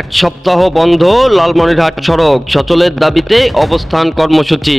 এক সপ্তাহ বন্ধ লালমনিরহাট সড়ক। সচলের দাবিতে অবস্থান কর্মসূচি।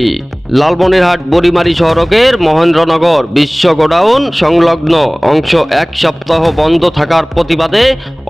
লালমনিরহাট বরিমারি সড়কের মহেন্দ্রনগর বিশ্ব গোডাউন সংলগ্ন অংশ এক সপ্তাহ বন্ধ থাকার প্রতিবাদে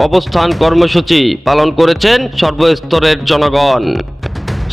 অবস্থান কর্মসূচি পালন করেছেন সর্বস্তরের জনগণ।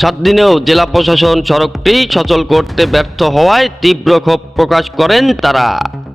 সাত দিনেও জেলা প্রশাসন সড়কটি সচল করতে ব্যর্থ হওয়ায় তীব্র ক্ষোভ প্রকাশ করেন তারা।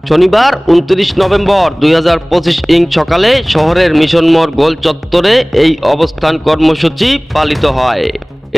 শনিবার উনত্রিশ নভেম্বর দুই হাজার পঁচিশ ইং সকালে শহরের মিশনমোড় গোল চত্বরে এই অবস্থান কর্মসূচি পালিত হয়।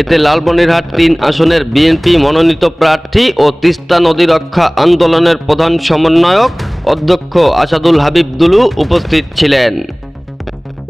এতে লালমনিরহাট তিন আসনের বিএনপি মনোনীত প্রার্থী ও তিস্তা নদী রক্ষা আন্দোলনের প্রধান সমন্বয়ক অধ্যক্ষ আসাদুল হাবিব দুলু উপস্থিত ছিলেন।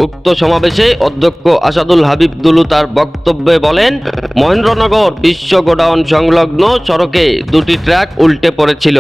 উক্ত সমাবেশে অধ্যক্ষ আসাদুল হাবিব দুলু তার বক্তব্যে বলেন, মহেন্দ্রনগর বিশ্ব গোডাউন সংলগ্ন সড়কে দুটি ট্র্যাক উল্টে পড়েছিল।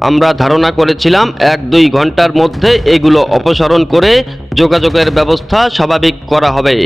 আমরা ধারণা করেছিলাম এক দুই ঘণ্টার মধ্যে এগুলো অপসারণ করে যোগাযোগের ব্যবস্থা স্বাভাবিক করা হবে।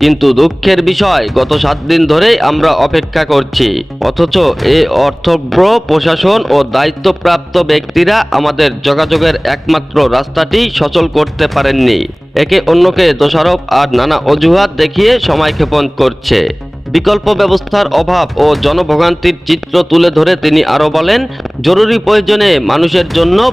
কিন্তু দুঃখের বিষয়, গত সাত দিন ধরে আমরা অপেক্ষা করছি। অথচ এ অর্থব্র প্রশাসন ও দায়িত্বপ্রাপ্ত ব্যক্তিরা আমাদের যোগাযোগের একমাত্র রাস্তাটি সচল করতে পারেননি। একে অন্যকে দোষারোপ আর নানা অজুহাত দেখিয়ে সময় ক্ষেপণ করছে। বিকল্প ব্যবস্থার অভাব ও জনভোগান্তির চিত্র তুলে ধরে তিনি আরও বলেন, জরুরি প্রয়োজনে মানুষের জন্য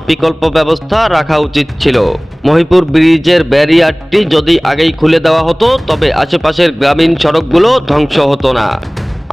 বিকল্প ব্যবস্থা রাখা উচিত ছিল। মহিপুর ব্রিজের ব্যারিয়ারটি যদি আগেই খুলে দেওয়া হতো, তবে আশেপাশের গ্রামীণ সড়কগুলো ধ্বংস হতো না।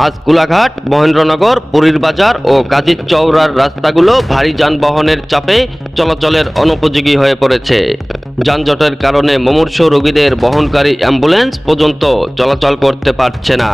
আজ কুলাঘাট মহেন্দ্রনগর, পুরীর বাজার ও কাজীর চৌরার রাস্তাগুলো ভারী যানবাহনের চাপে চলাচলের অনুপযোগী হয়ে পড়েছে। যানজটের কারণে মুমূর্ষু রোগীদের বহনকারী অ্যাম্বুলেন্স পর্যন্ত চলাচল করতে পারছে না।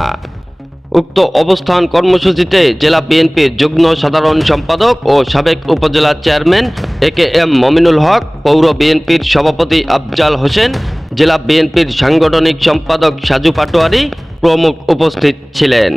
উক্ত অবস্থান কর্মসূচিতে জেলা বিএনপির যুগ্ম সাধারণ সম্পাদক ও সাবেক upazila chairman A K M Mominul Haque, পৌর বিএনপির সভাপতি আফজাল হোসেন, জেলা বিএনপির সাংগঠনিক সম্পাদক সাজু পাটোয়ারি প্রমুখ উপস্থিত ছিলেন।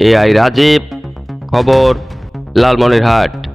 এআই রাজীব খবর লালমনিরহাট।